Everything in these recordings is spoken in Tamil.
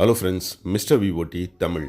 Hello friends mister VOD Tamil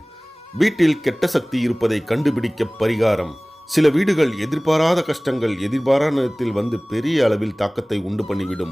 வீட்டில் கெட்ட சக்தி இருப்பதை கண்டுபிடிக்க பரிகாரம். சில வீடுகள் எதிர்பாராத கஷ்டங்கள் எதிர்பாராத நேரத்தில் வந்து பெரிய அளவில் தாக்கத்தை உண்டு பண்ணிவிடும்.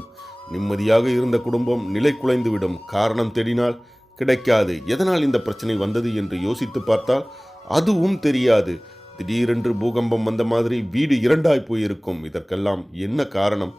நிம்மதியாக இருந்த குடும்பம் நிலை குலைந்துவிடும். காரணம் தேடினால் கிடைக்காது. எதனால் இந்த பிரச்சனை வந்தது என்று யோசித்து பார்த்தால் அதுவும் தெரியாது. திடீரென்று பூகம்பம் வந்த மாதிரி வீடு இரண்டாய் போயிருக்கும். இதற்கெல்லாம் என்ன காரணம்?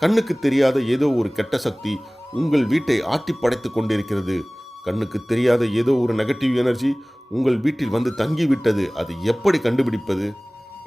கண்ணுக்கு தெரியாத ஏதோ ஒரு கெட்ட சக்தி உங்கள் வீட்டை ஆட்டி படைத்து கொண்டிருக்கிறது. கண்ணுக்கு தெரியாத ஏதோ ஒரு நெகட்டிவ் எனர்ஜி உங்கள் வீட்டில் வந்து தங்கிவிட்டது. அது எப்படி கண்டுபிடிப்பது?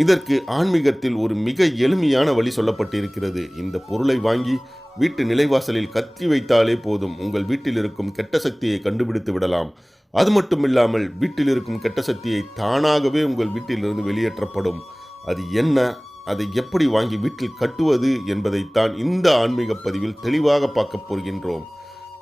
இதற்கு ஆன்மீகத்தில் ஒரு மிக எளிமையான வழி சொல்லப்பட்டிருக்கிறது. இந்த பொருளை வாங்கி வீட்டு நிலைவாசலில் கத்தி வைத்தாலே போதும். உங்கள் வீட்டில் இருக்கும் கெட்ட சக்தியை கண்டுபிடித்து விடலாம். அது மட்டும் இல்லாமல் வீட்டில் இருக்கும் கெட்ட சக்தியை தானாகவே உங்கள் வீட்டிலிருந்து வெளியேற்றப்படும். அது என்ன? அதை எப்படி வாங்கி வீட்டில் கட்டுவது என்பதைத்தான் இந்த ஆன்மீக பதிவில் தெளிவாக பார்க்க போகின்றோம்.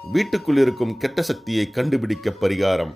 வீட்டுக்குள் இருக்கும் கெட்ட சக்தியை கண்டுபிடிக்க பரிகாரம்.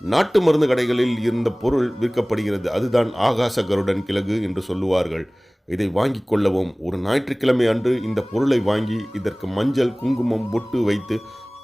நாட்டு மருந்து கடைகளில் இருந்த பொருள் விற்கப்படுகிறது. அதுதான் ஆகாச கருடன் கிழகு என்று சொல்லுவார்கள். இதை வாங்கிக் கொள்ளவும் ஒரு ஞாயிற்றுக்கிழமை அன்று இந்த பொருளை வாங்கி இதற்கு மஞ்சள் குங்குமம் பொட்டு வைத்து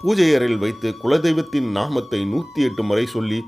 பூஜை அறையில் வைத்து குலதெய்வத்தின் நாமத்தை நூற்றி எட்டு முறை சொல்லி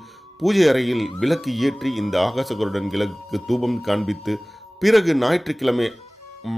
பூஜை அறையில் விளக்கு ஏற்றி இந்த ஆகாச கருடன் தூபம் காண்பித்து பிறகு ஞாயிற்றுக்கிழமை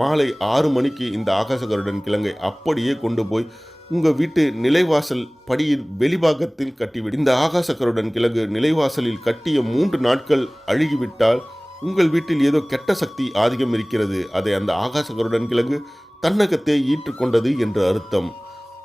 மாலை ஆறு மணிக்கு இந்த ஆகாசகருடன் கிழங்கை அப்படியே கொண்டு போய் உங்கள் வீட்டு நிலைவாசல் படியின் வெளிபாகத்தில் கட்டிவிடும் இந்த ஆகாசக்கருடன் கிழங்கு நிலைவாசலில் கட்டிய மூன்று நாட்கள் அழுகிவிட்டால் உங்கள் வீட்டில் ஏதோ கெட்ட சக்தி ஆதிக்கம் இருக்கிறது. அதை அந்த ஆகாசகருடன் கிழங்கு தன்னகத்தே ஈற்றுக்கொண்டது என்று அர்த்தம்.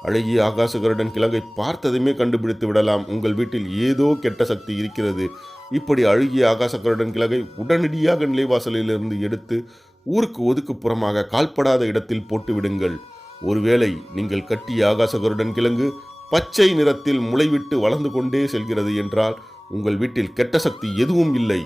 அழகிய ஆகாசகருடன் கிழங்கை பார்த்ததுமே கண்டுபிடித்து விடலாம். உங்கள் வீட்டில் ஏதோ கெட்ட சக்தி இருக்கிறது. இப்படி அழுகிய ஆகாசகருடன் கிழங்கை உடனடியாக நிலைவாசலிலிருந்து எடுத்து ஊருக்கு ஒதுக்குப்புறமாக கால்படாத இடத்தில் போட்டுவிடுங்கள் ஒருவேளை நீங்கள் கட்டிய ஆகாச கருடன் கிழங்கு பச்சை நிறத்தில் முளைவிட்டு வளர்ந்து கொண்டே செல்கிறது என்றால் உங்கள் வீட்டில் கெட்ட சக்தி எதுவும் இல்லை.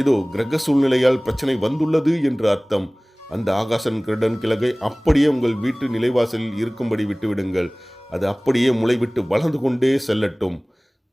ஏதோ கிரக சூழ்நிலையால் பிரச்சனை வந்துள்ளது என்று அர்த்தம். அந்த ஆகாசன் கருடன் கிழங்கை அப்படியே உங்கள் வீட்டு நிலைவாசலில் இருக்கும்படி விட்டுவிடுங்கள். அது அப்படியே முளைவிட்டு வளர்ந்து கொண்டே செல்லட்டும்.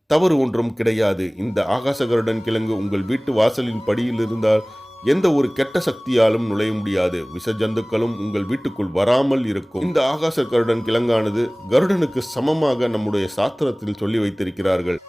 தவறு ஒன்றும் கிடையாது. இந்த ஆகாச கருடன் கிழங்கு உங்கள் வீட்டு வாசலின் படியில் இருந்தால் எந்த ஒரு கெட்ட சக்தியாலும் நுழைய முடியாது. விஷ ஜந்துக்களும் உங்கள் வீட்டுக்குள் வராமல் இருக்கும். இந்த ஆகாச கருடன் கிழங்கானது கருடனுக்கு சமமாக நம்முடைய சாஸ்திரத்தில் சொல்லி வைத்திருக்கிறார்கள்.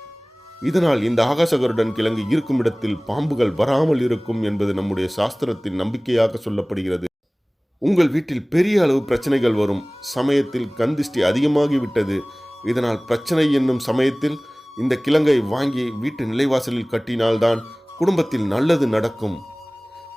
இதனால் இந்த ஆகாச கருடன் கிழங்கு இருக்கும் இடத்தில் பாம்புகள் வராமல் இருக்கும் என்பது நம்முடைய சாஸ்திரத்தின் நம்பிக்கையாக சொல்லப்படுகிறது. உங்கள் வீட்டில் பெரிய அளவு பிரச்சனைகள் வரும். சமயத்தில் கந்திஷ்டி அதிகமாகிவிட்டது. இதனால் பிரச்சனை என்னும் சமயத்தில் இந்த கிழங்கை வாங்கி வீட்டு நிலைவாசலில் கட்டினால்தான் குடும்பத்தில் நல்லது நடக்கும்.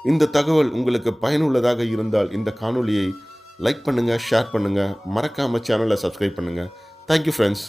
இந்த தகவல் உங்களுக்கு பயனுள்ளதாக இருந்தால் இந்த காணொளியை லைக் பண்ணுங்கள் ஷேர் பண்ணுங்கள் மறக்காமல் சேனலை சப்ஸ்கிரைப் பண்ணுங்கள் தேங்க்யூ ஃப்ரெண்ட்ஸ்